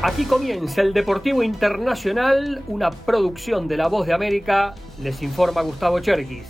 Aquí comienza el Deportivo Internacional, una producción de La Voz de América, les informa Gustavo Cherkis.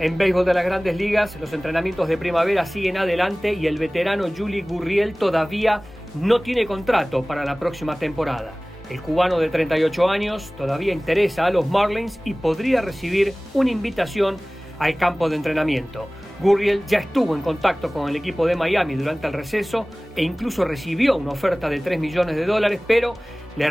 En béisbol de las grandes ligas, los entrenamientos de primavera siguen adelante y el veterano Juli Gurriel todavía no tiene contrato para la próxima temporada. El cubano de 38 años todavía interesa a los Marlins y podría recibir una invitación al campo de entrenamiento. Gurriel ya estuvo en contacto con el equipo de Miami durante el receso e incluso recibió una oferta de 3 millones de dólares, pero le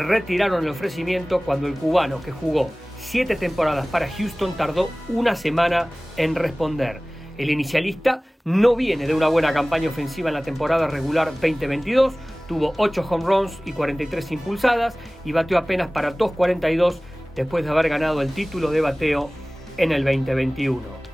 retiraron el ofrecimiento cuando el cubano, que jugó siete temporadas para Houston, tardó una semana en responder. El inicialista no viene de una buena campaña ofensiva en la temporada regular 2022, tuvo 8 home runs y 43 impulsadas y bateó apenas para 2.42 después de haber ganado el título de bateo en el 2021.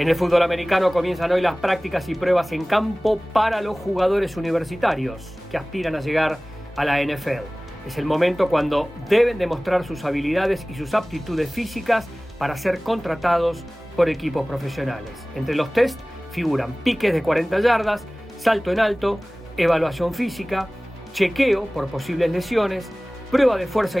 En el fútbol americano comienzan hoy las prácticas y pruebas en campo para los jugadores universitarios que aspiran a llegar a la NFL. Es el momento cuando deben demostrar sus habilidades y sus aptitudes físicas para ser contratados por equipos profesionales. Entre los test figuran piques de 40 yardas, salto en alto, evaluación física, chequeo por posibles lesiones, prueba de fuerza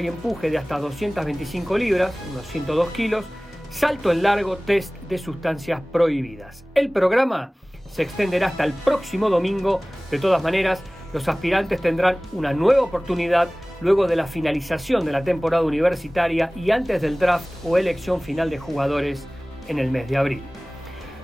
y empuje de hasta 225 libras, unos 102 kilos, Salto en largo test de sustancias prohibidas. El programa se extenderá hasta el próximo domingo. De todas maneras, los aspirantes tendrán una nueva oportunidad luego de la finalización de la temporada universitaria y antes del draft o elección final de jugadores en el mes de abril.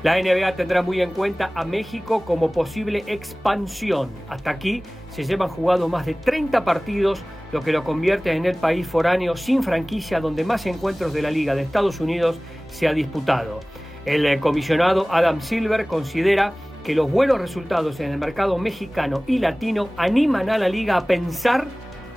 La NBA tendrá muy en cuenta a México como posible expansión. Hasta aquí se llevan jugado más de 30 partidos, lo que lo convierte en el país foráneo sin franquicia donde más encuentros de la Liga de Estados Unidos se ha disputado. El eh, comisionado Adam Silver considera que los buenos resultados en el mercado mexicano y latino animan a la liga a pensar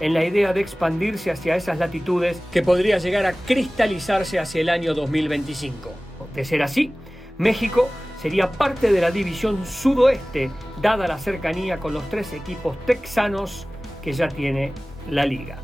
en la idea de expandirse hacia esas latitudes que podría llegar a cristalizarse hacia el año 2025. De ser así, México sería parte de la división sudoeste, dada la cercanía con los tres equipos texanos que ya tiene la liga.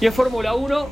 Y en Fórmula 1,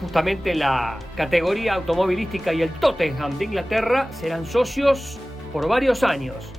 justamente la categoría automovilística y el Tottenham de Inglaterra serán socios por varios años.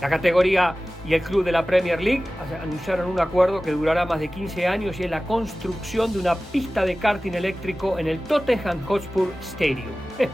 La categoría y el club de la Premier League anunciaron un acuerdo que durará más de 15 años y es la construcción de una pista de karting eléctrico en el Tottenham Hotspur Stadium.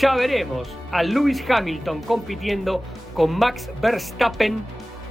ya veremos a Lewis Hamilton compitiendo con Max Verstappen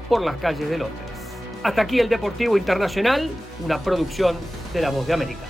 por las calles de Londres. Hasta aquí el Deportivo Internacional, una producción de La Voz de América.